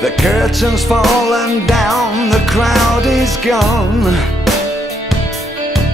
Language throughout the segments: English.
the curtain's fallen down, the crowd is gone.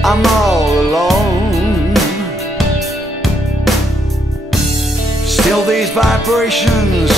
I'm all alone. Still, these vibrations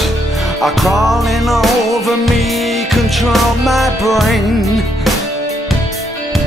are crawling over me, control my brain,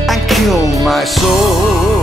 and kill my soul.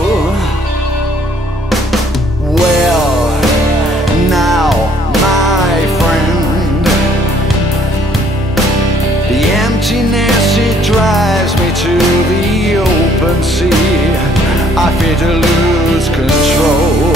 To lose control.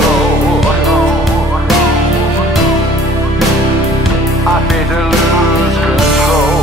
I fear to lose control.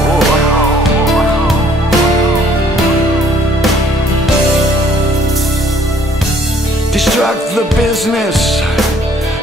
Destruct the business.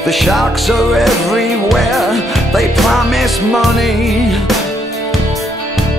The sharks are everywhere. They promise money,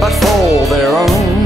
but for their own.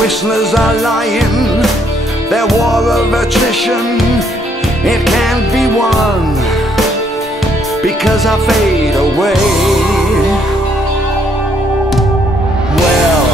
Whistlers are lying. Their war of attrition, it can't be won because I fade away. Well,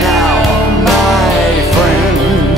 now, my friend,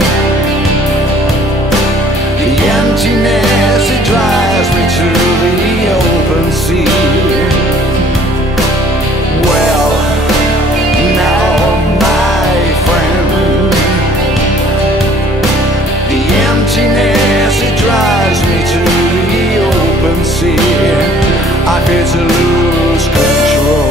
the emptiness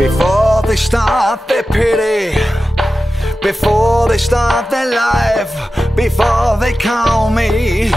Before they start their pity, before they start their life, before they call me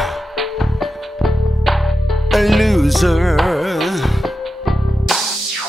a loser,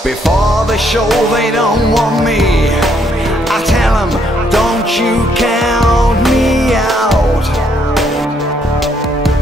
before they show they don't want me, I tell them, don't you count me out,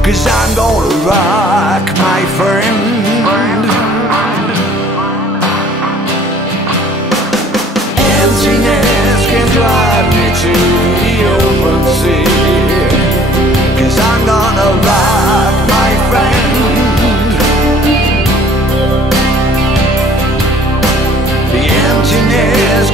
cause I'm gonna rock,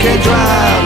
can't drive.